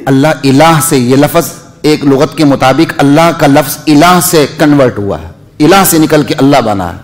اللہ الہ سے، یہ لفظ ایک لغت کے مطابق اللہ کا لفظ الہ سے کنورٹ ہوا ہے۔ الہ سے نکل کے اللہ بنا ہے۔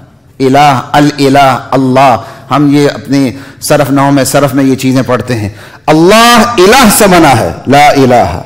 الہ الہ اللہ۔ ہم یہ اپنے صرف نو میں، صرف میں یہ چیزیں پڑھتے ہیں۔ اللہ الہ سے بنا ہے۔ لا الہ۔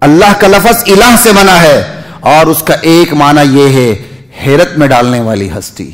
اللہ کا لفظ الہ سے بنا ہے۔ اور اس کا ایک معنی یہ ہے، حیرت میں ڈالنے والی ہستی۔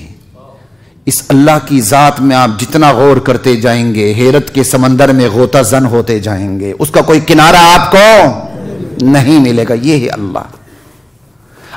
اس اللہ کی ذات میں آپ جتنا غور کرتے جائیں گے، حیرت کے سمندر میں غوطہ زن ہوتے جائیں گے۔ اس کا کوئی کنارہ آپ کو نہیں ملے گا۔ یہ ہے اللہ۔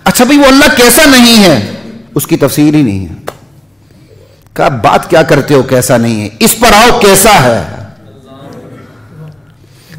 اچھا بھائی، وہ اللہ کیسا نہیں ہے؟ اس کی تفسیر ہی نہیں ہے۔ کہا، بات کیا کرتے ہو کیسا نہیں ہے؟ اس پر آؤ کیسا ہے؟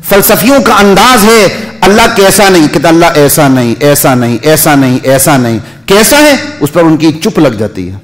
فلسفیوں کا انداز ہے، اللہ کیسا نہیں؟ کہتا، اللہ ایسا نہیں ایسا نہیں ایسا نہیں ایسا نہیں۔ کیسا ہے؟ اس پر ان کی چپ لگ جاتی ہے۔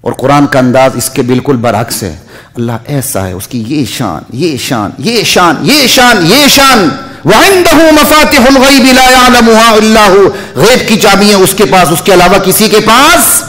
اور قرآن کا انداز اس کے بالکل برعکس ہے۔ اللہ ایسا ہے، اس کی یہ شان یہ شان یہ شان یہ شان یہ شان۔ وعنده مفاتح الغیب لا يعلمها الا هو۔ غیب کی چابیاں اس کے پاس، اس کے علاوہ کسی کے پاس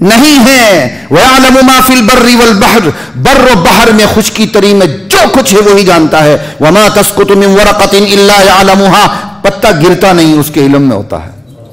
نہیں ہے. وَيَعْلَمُ مَا فِي الْبَرِّ وَالْبَحْرِ، بر و بحر میں خشکی تری میں جو کچھ ہے وہی جانتا ہے. وَمَا تَسْقُطُ مِن وَرَقَةٍ إِلَّا يَعْلَمُهَا، پتہ گرتا نہیں، اس کے علم میں ہوتا ہے.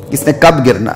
اس نے کب گرنا؟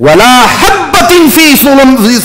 وَلَا حَبَّةٍ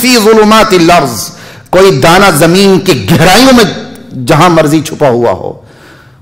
فِي ظُلُمَاتِ الْأَرْضِ، کوئی دانہ زمین کے گہرائیوں میں جہاں مرضی چھپا ہوا ہو.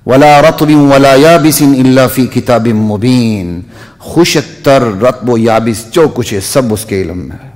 ولا رطب ولا یابس الا فی کتاب مبین خوش تر، رطب و یابس، جو کچھ ہے، سب اس کے علم میں ہے.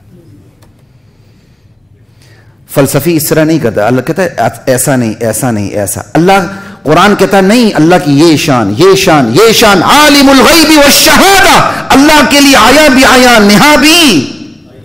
فلسفی اس طرح نہیں کرتا۔ اللہ کہتا ہے ایسا نہیں ایسا نہیں، ایسا۔ اللہ، قرآن کہتا نہیں، اللہ کی یہ شان یہ شان یہ شان، عالم الغیب والشہادہ۔ اللہ کے لیے آیا بھی آیا، نہا بھی۔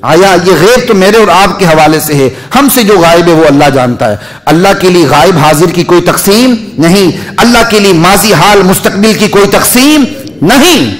آیا، یہ غیب تو میرے اور آپ کے حوالے سے ہے۔ ہم سے جو غائب ہے، وہ اللہ جانتا ہے۔ اللہ کے لیے غائب حاضر کی کوئی تقسیم نہیں۔ اللہ کے لیے ماضی حال مستقبل کی کوئی تقسیم نہیں۔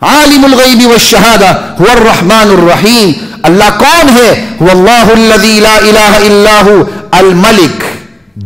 عالم الغیب والشہادہ، هو الرحمن الرحیم۔ اللہ کون ہے؟ هو اللہ الذی لا الہ الا هو الملک،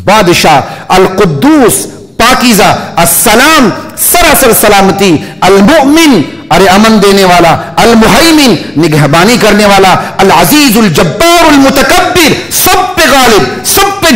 بادشاہ، القدوس، پاکیزہ، السلام، سراسر سلامتی، المؤمن، ارے امن دینے والا المحیمن نگہبانی کرنے والا، العزیز الجبار المتکبر، سب پہ غالب، سب پہ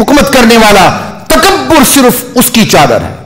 حکومت کرنے والا، تکبر صرف اس کی چادر ہے۔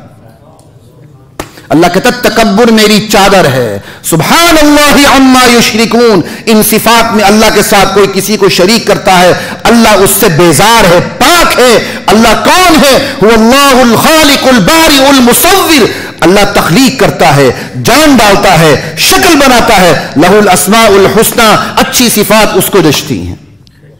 اللہ کہتا تکبر میری چادر ہے. سبحان اللہ عما یشرکون۔ ان صفات میں اللہ کے ساتھ کوئی کسی کو شریک کرتا ہے، اللہ اس سے بیزار ہے، پاک ہے۔ اللہ کون ہے؟ وہ اللہ الخالق الباری المصور۔ اللہ تخلیق کرتا ہے، جان ڈالتا ہے، شکل بناتا ہے۔ لہ الاسماء الحسنہ اچھی صفات اس کو دشتی ہیں۔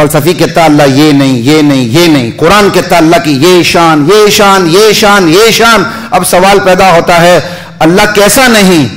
فلسفی کہتا اللہ یہ نہیں یہ نہیں یہ نہیں۔ قرآن کہتا اللہ کی یہ شان یہ شان یہ شان یہ شان۔ اب سوال پیدا ہوتا ہے، اللہ کیسا نہیں؟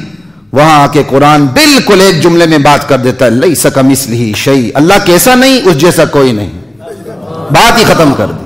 وہاں آ کے قرآن بالکل ایک جملے میں بات کر دیتا ہے لئی سکم اس لیے شعی اللہ کیسا نہیں؟ اس جیسا کوئی نہیں۔ بات ہی ختم کر دی۔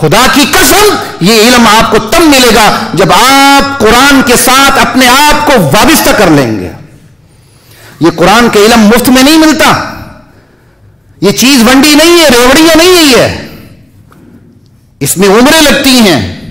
خدا کی قسم، یہ علم آپ کو تب ملے گا جب آپ قرآن کے ساتھ اپنے آپ کو وابستہ کر لیں گے۔ یہ قرآن کے علم مفت میں نہیں ملتا۔ یہ چیز ونڈی نہیں ہے، ریوڑیاں نہیں ہے اس میں عمریں لگتی ہیں۔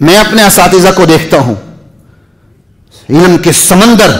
میں اپنے اساتذہ کو دیکھتا ہوں۔ علم کے سمندر۔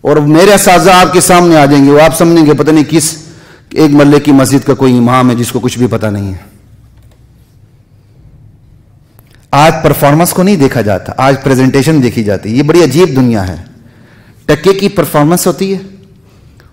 اور میرے اساتذہ آپ کے سامنے آ جائیں گے، وہ آپ سمجھیں گے، پتہ نہیں کس ایک ملے کی مسجد کا کوئی امام ہے جس کو کچھ بھی پتہ نہیں ہے۔ آج پرفارمنس کو نہیں دیکھا جاتا، آج پریزنٹیشن دیکھی جاتی۔ یہ بڑی عجیب دنیا ہے۔ ٹکے کی پرفارمنس ہوتی ہے۔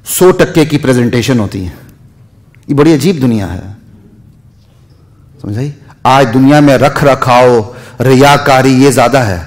سو ٹکے کی پریزنٹیشن ہوتی ہے یہ بڑی عجیب دنیا ہے۔ سمجھائی؟ آج دنیا میں رکھ رکھاؤ، ریاکاری یہ زیادہ ہے۔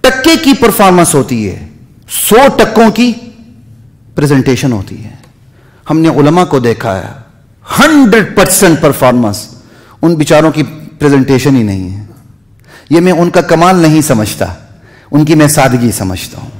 ٹکے کی پرفارمنس ہوتی ہے۔ سو ٹکوں کی پریزنٹیشن ہوتی ہے۔ ہم نے علماء کو دیکھا ہے۔ ہنڈریڈ پرسینٹ پرفارمنس ان بیچاروں کی پریزنٹیشن ہی نہیں ہے۔ یہ میں ان کا کمال نہیں سمجھتا۔ ان کی میں سادگی سمجھتا ہوں۔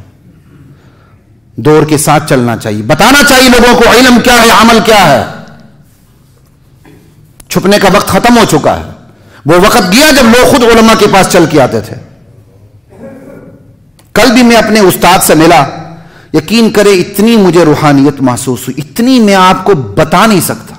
دور کے ساتھ چلنا چاہیے۔ بتانا چاہیے لوگوں کو علم کیا ہے، عمل کیا ہے۔ چھپنے کا وقت ختم ہو چکا ہے۔ وہ وقت گیا جب لوگ خود علماء کے پاس چل کے آتے تھے۔ کل بھی میں اپنے استاد سے ملا۔ یقین کرے، اتنی مجھے روحانیت محسوس ہوئی۔ اتنی میں آپ کو بتا نہیں سکتا۔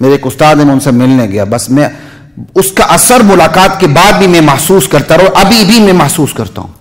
میرے ایک استاد نے ان سے ملنے گیا۔ بس میں اس کا اثر ملاقات کے بعد بھی میں محسوس کرتا رہا ابھی بھی میں محسوس کرتا ہوں۔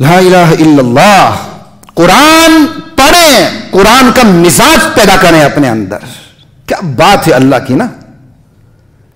لا الہ الا اللہ۔ قرآن پڑھیں، قرآن کا مزاج پیدا کریں اپنے اندر۔ کیا بات ہے اللہ کی نا؟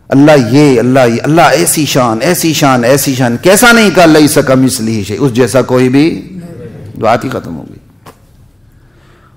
اللہ یہ اللہ یہ، اللہ ایسی شان ایسی شان ایسی شان۔ کیسا نہیں کہا اللہ سکم اس لیے اس جیسا کوئی بھی بات ہی ختم ہوگی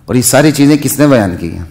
اور یہ ساری چیزیں کس نے بیان کی ہیں؟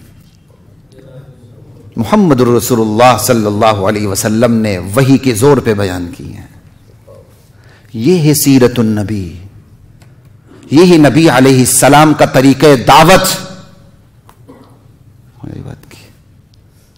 محمد رسول اللہ صلی اللہ علیہ وسلم نے وہی کے زور پہ بیان کی ہیں۔ یہ ہے سیرت النبی۔ یہی نبی علیہ السلام کا طریقہ دعوت۔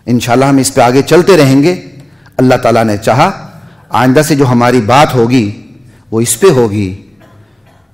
انشاءاللہ ہم اس پہ آگے چلتے رہیں گے۔ اللہ تعالیٰ نے چاہا، آئندہ سے جو ہماری بات ہوگی، وہ اس پہ ہوگی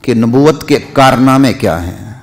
کہ نبوت کے کارنامے کیا ہیں۔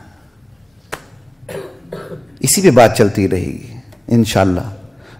اسی پہ بات چلتی رہے گی، انشاءاللہ۔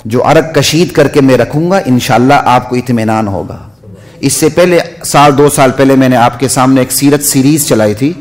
جو عرق کشید کر کے میں رکھوں گا، انشاءاللہ آپ کو اطمینان ہوگا۔ اس سے پہلے، سال، دو سال پہلے میں نے آپ کے سامنے ایک سیرت سیریز چلائی تھی۔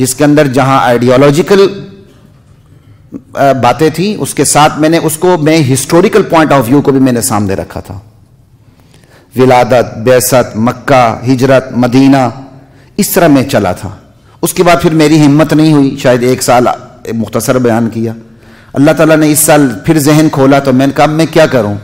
جس کے اندر جہاں آئیڈیالوجیکل باتیں تھیں، اس کے ساتھ میں نے اس کو، میں ہسٹوریکل پوائنٹ آف ویو کو بھی میں نے سامنے رکھا تھا۔ ولادت، بیست، مکہ، ہجرت، مدینہ، اس طرح میں چلا تھا۔ اس کے بعد پھر میری ہمت نہیں ہوئی، شاید ایک سال مختصر بیان کیا۔ اللہ تعالیٰ نے اس سال پھر ذہن کھولا تو میں نے کہا میں کیا کروں؟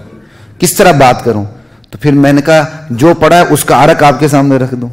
کس طرح بات کروں؟ تو پھر میں نے کہا، جو پڑھا ہے، اس کا عرق آپ کے سامنے رکھ دوں۔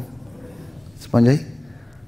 سمجھ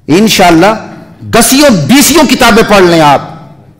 انشاءاللہ دسیوں بیسیوں کتابیں پڑھ لیں آپ۔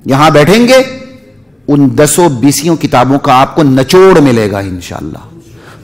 یہاں بیٹھیں گے، ان دسوں بیسیوں کتابوں کا آپ کو نچوڑ ملے گا انشاءاللہ۔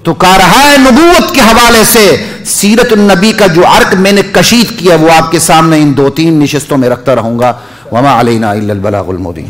تو کہا رہا ہے نبوت کے حوالے سے سیرت النبی کا جو عرق میں نے کشید کیا، وہ آپ کے سامنے ان دو تین نشستوں میں رکھتا رہوں گا۔ وما علینا الا البلاغ المبین